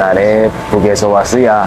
นาเร่ภูเกสวาซิยา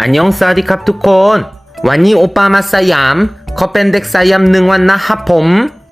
อันยองสวัสดีครับทุกคน วันนี้โอปามาสยามเขาเป็นเด็กสยามหนึ่งวันนะครับผม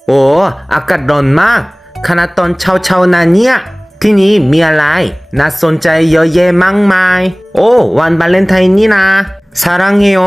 โอ้อากาศร้อนมากขณะตอนเช้าเช้านาเนี่ยที่นี่มีอะไร น่าสนใจเยอะแยะมากมาย โอ้ วันบาเลนไทน์นี่นะสารังเฮโอ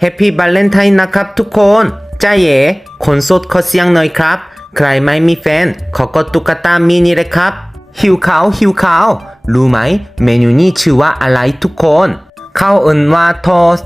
แฮปปี้บาเลนไทน์นะครับทุกคนใจเย่คนสดขอเสียงหน่อยครับ ใครไม่มีแฟนขอกดตุ๊กตามินิเลยครับ หิวข้าวหิวข้าวรู้ไหม เมนูนี้ชื่อว่าอะไรทุกคน ข้าวเอินว่าทอส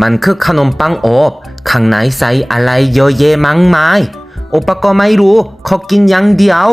มันคือขนมปังอบข้างในใส่อะไรเยอะแยะมั้งายโอปปก็ไม่รู้ ขอกินอย่างเดียว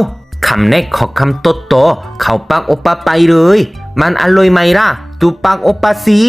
คำแรกขอคำโตโตเข้าปากโอปาไปเลย มันอร่อยไหมล่ะ ดูปากโอปาสิ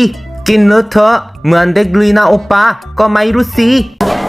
กินเลอะเทอะเหมือนเด็กลีนาโอปาก็ไม่รู้สิ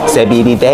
เซบีดีเด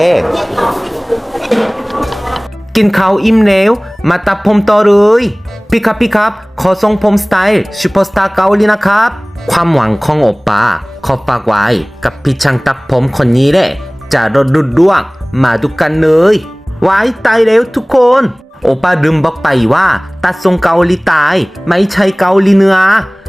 กินข้าวอิ่มแล้ว มาตัดผมต่อเลย พี่ครับพี่ครับ ขอทรงผมสไตล์ซูเปอร์สตาร์เกาหลีนะครับ ความหวังของโอป้าขอฝากไว้กับพี่ช่างตัดผมคนนี้แหละจะรดดุดดวงมาดูกันเลยไว้ตายแล้วทุกคน โอป้าลืมบอกไปว่า ตัดทรงเกาหลีใตายไม่ใช่เกาหลีเหนือ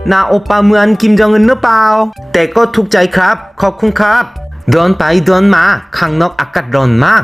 หน้าโอป้าเหมือนกิมจองอึนหรือเปล่า แต่ก็ถูกใจครับ ขอบคุณครับ เดินไปเดินมาข้างนอกอากาศร้อนมาก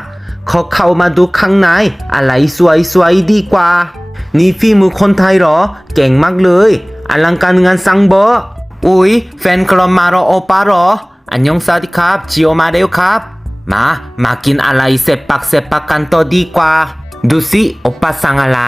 ขอเข้ามาดูข้างใน อะไรสวยสวยดีกว่า นี่ฝีมือคนไทยหรอ เก่งมากเลย อลังการงานสังเบออุ๊ย แฟนกลอมมารอโอปารอ อันยองสวัสดีครับจิโอมาเด้ครับ มา มากินอะไรเสพปักเสพปักกันต่อดีกว่า ดูสิโอปาสั่งอะไร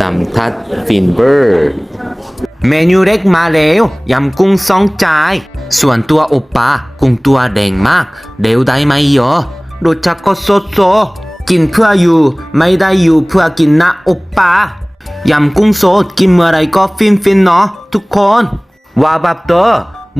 ตำทัดฟินเบอร์ เมนูเล็กมาแล้วยำกุ้งซองจาย ส่วนตัวโอปากุ้งตัวแดงมาก เดี๋ยวได้ไหมยอรสชาติก็สดโซกินเพื่ออยู่ ไม่ได้อยู่เพื่อกินนะโอปายำกุ้งสดกินเมื่อไรก็ฟินฟินๆเนาะทุกคนว่าแบบเตอ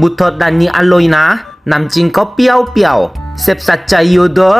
มุทอดด้านนี้อร่อยนะน้ำจิ้มก็เปรี้ยวเปรี้ยวๆเซ็บสัดใจอยู่เด้อ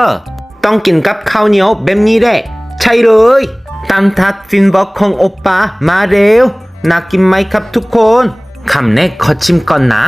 ต้องกินกับข้าวเหนียวแบบนี้แหละใช่เลยตามทัดฟินบอกของโอปามาเร็วน่ากินไหมครับทุกคน คำแรกขอชิมก่อนนะ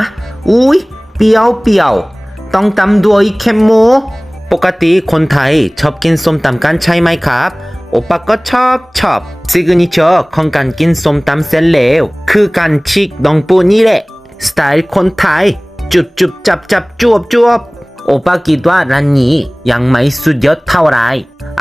อุ้ยเปรี้ยวเปรี้ยวต้องตำด้วยเค็มหมูปกติคนไทยชอบกินส้มตำกันใช่ไหมครับโอปาก็ชอบชอบซิกเนเจอร์ของการกินส้มตำเส้นเลวคือการชิกดองปูนี่แหละ สไตล์คนไทย จุบจุบจับจับจวบจวบโอปาคิดว่าร้านนี้ยังไม่สุดยอดเท่าไร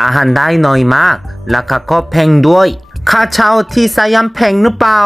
อาหารได้น้อยมาก ราคาก็แพงด้วย ค่าเช่าที่สยามแพงหรือเปล่า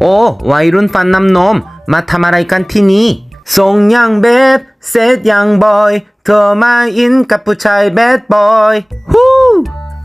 โอ้วัยรุ่นฟันน้ำนม มาทำอะไรกันที่นี่ส่งยังเบบเซตยังบอย เธอมาอินกับผู้ชายแบดบอยฮู้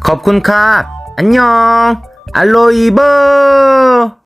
ขอบคุณครับอันยองอโลอยเบอร์